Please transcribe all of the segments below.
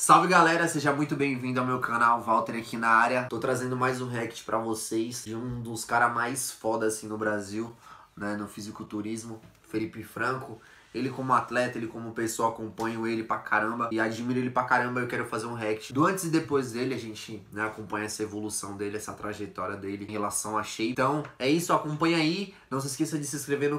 Salve galera, seja muito bem-vindo ao meu canal, Walter aqui na área. Tô trazendo mais um react pra vocês de um dos caras mais foda assim no Brasil, né, no fisiculturismo, Felipe Franco. Ele como atleta, ele como pessoa, acompanho ele pra caramba e admiro ele pra caramba. Eu quero fazer um react do antes e depois dele. A gente né, acompanha essa evolução dele, essa trajetória dele em relação a shape. Então é isso, acompanha aí. Não se esqueça de se inscrever no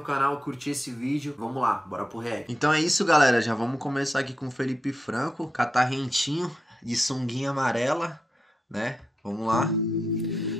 canal, curtir esse vídeo. Vamos lá, bora pro react. Então é isso, galera. Já vamos começar aqui com o Felipe Franco, catarrentinho de sunguinha amarela, né? Vamos lá.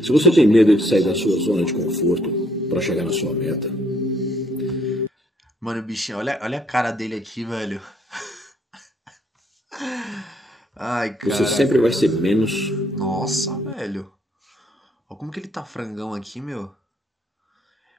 Se você tem medo de sair da sua zona de conforto para chegar na sua meta, Mano, bichinho, olha, olha a cara dele aqui, velho. Ai, cara. você sempre vai ser menos Nossa, velho. Olha como que ele tá frangão aqui, meu.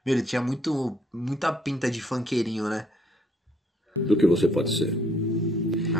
Meu, ele tinha muito, muita pinta de funkeirinho, né? do que você pode ser.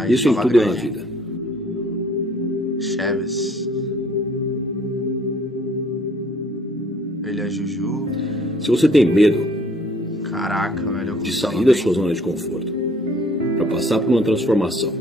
Isso em tudo na vagrante. vida. Chaves. Ele é Juju. Se você tem medo Caraca, velho. de sair da sua zona de conforto para passar por uma transformação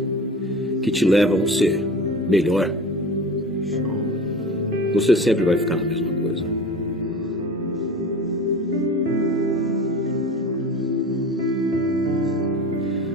que te leva a um ser melhor, Show. você sempre vai ficar na mesma coisa.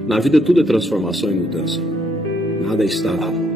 Na vida tudo é transformação e mudança. Nada é estável.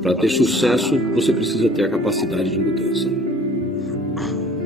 Para ter sucesso, você precisa ter a capacidade de mudança.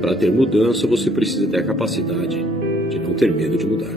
Para ter mudança, você precisa ter a capacidade de não ter medo de mudar.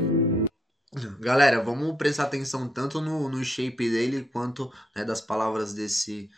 Galera, vamos prestar atenção tanto no, no shape dele quanto né, das palavras desse,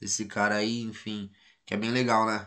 desse cara aí, enfim, que é bem legal, né?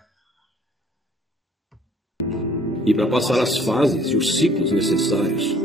E para passar as fases e os ciclos necessários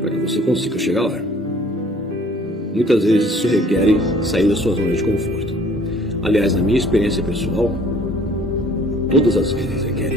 para que você consiga chegar lá. Muitas vezes isso requer sair da sua zona de conforto. Aliás, na minha experiência pessoal, todas as vezes requer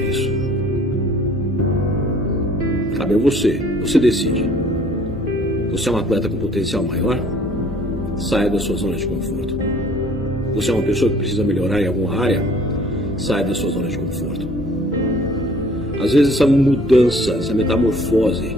Cabe a você, você decide. Você é um atleta com potencial maior? Saia da sua zona de conforto. Você é uma pessoa que precisa melhorar em alguma área? Saia da sua zona de conforto. Às vezes essa mudança, essa metamorfose,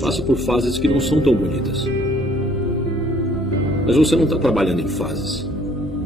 passa por fases que não são tão bonitas. Mas você não está trabalhando em fases.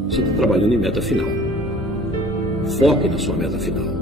Você está trabalhando em meta final. Foque na sua meta final.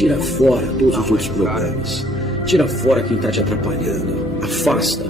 Tira fora todos os outros problemas. Tira fora quem está te atrapalhando. Afasta.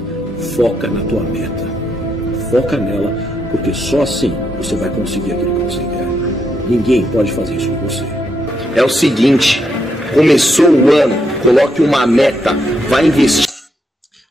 Foca na tua meta. Foca nela, porque só assim você vai conseguir aquilo que você quer. Ninguém pode fazer isso com você. é o seguinte: começou o ano, coloque uma meta, vai investir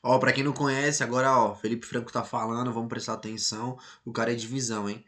Ó, pra quem não conhece, agora, ó, Felipe Franco tá falando, vamos prestar atenção. O cara é de visão, hein?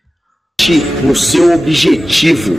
no seu objetivo.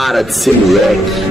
Para de ser moleque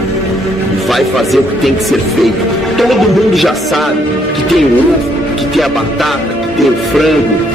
e vai fazer o que tem que ser feito. Todo mundo já sabe que tem o ovo, que tem a batata, que tem o frango,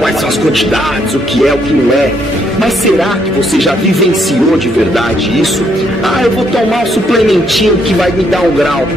quais são as quantidades, o que é, o que não é. Mas será que você já vivenciou de verdade isso? Ah, eu vou tomar um suplementinho que vai me dar um grau.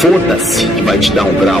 Foda-se que vai te dar um grau.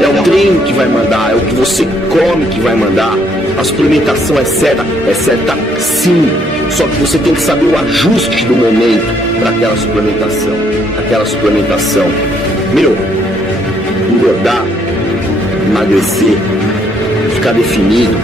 É o treino que vai mandar, é o que você come que vai mandar. A suplementação é certa, é certa sim. Só que você tem que saber o ajuste do momento para aquela suplementação. Aquela suplementação. Meu, engordar, emagrecer, ficar definido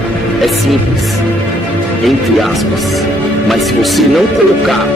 é simples. Entre aspas. Mas se você não colocar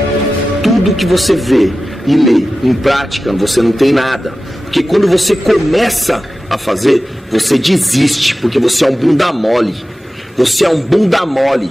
tudo que você vê e lê em prática, você não tem nada. Porque quando você começa a fazer, você desiste, porque você é um bunda mole. Você é um bunda mole,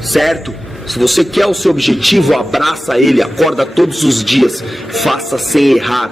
certo? Se você quer o seu objetivo, abraça ele, acorda todos os dias, faça sem errar.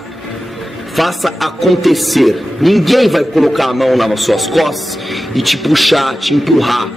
Faça acontecer. Ninguém vai colocar a mão nas suas costas e te puxar, te empurrar.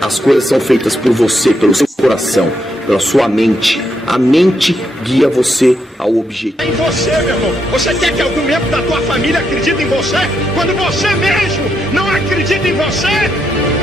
As coisas são feitas por você, pelo seu coração, pela sua mente. A mente guia você ao objetivo. em você, meu irmão. Você quer que algum membro da tua família acredite em você? Quando você mesmo não acredita em você?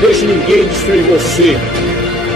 Deixe ninguém destruir você.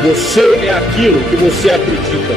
Você é aquilo que você acredita.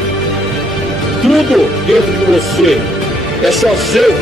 Tudo dentro de você é só seu.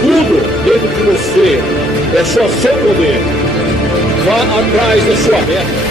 Tudo dentro de você É só seu poder. Vá atrás da sua meta.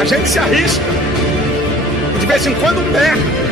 A gente se arrisca. De vez em quando perde.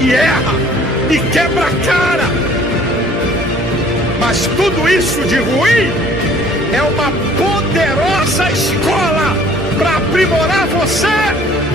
E erra. E quebra a cara. Mas tudo isso de ruim é uma poderosa escola para aprimorar você,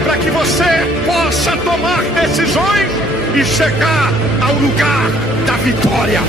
para que você possa tomar decisões e chegar ao lugar da vitória.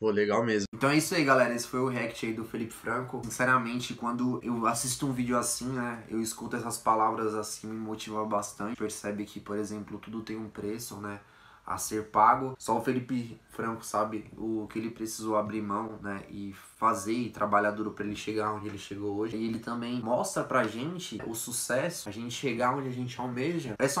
Pô, legal mesmo. Então é isso aí, galera. Esse foi o react aí do Felipe Franco. Sinceramente, quando eu assisto um vídeo assim, né? Eu escuto essas palavras assim, me motiva bastante. Percebe que, por exemplo, tudo tem um preço, né? a ser pago. Só o Felipe Franco sabe o que ele precisou abrir mão, né, e fazer e trabalhar duro para ele chegar onde ele chegou hoje. E ele também mostra pra gente o sucesso, a gente chegar onde a gente almeja. É só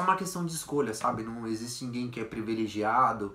uma questão de escolha, sabe? Não existe ninguém que é privilegiado,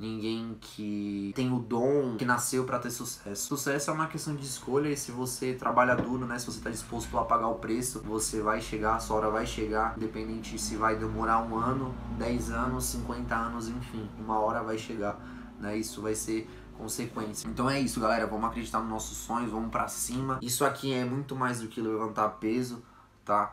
ninguém que tem o dom, que nasceu para ter sucesso. Sucesso é uma questão de escolha e se você trabalha duro, né, se você tá disposto a pagar o preço, você vai chegar, a sua hora vai chegar, independente se vai demorar um ano, 10 anos, 50 anos, enfim, uma hora vai chegar, né? Isso vai ser consequência. Então é isso, galera, vamos acreditar nos nossos sonhos, vamos para cima. Isso aqui é muito mais do que levantar peso, tá?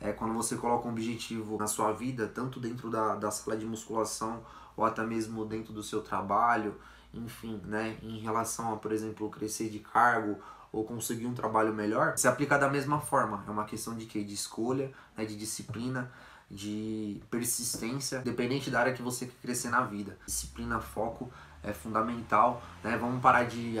É quando você coloca um objetivo na sua vida, tanto dentro da, da sala de musculação ou até mesmo dentro do seu trabalho, enfim, né, em relação a, por exemplo, crescer de cargo ou conseguir um trabalho melhor, se aplica da mesma forma. É uma questão de quê? De escolha, né, de disciplina, de persistência, dependente da área que você quer crescer na vida. Disciplina, foco é fundamental, né? Vamos parar de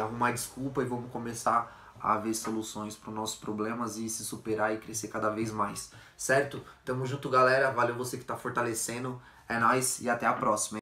arrumar desculpa e vamos começar a ver soluções para os nossos problemas e se superar e crescer cada vez mais, certo? Tamo junto, galera. Valeu você que está fortalecendo. É nóis e até a próxima.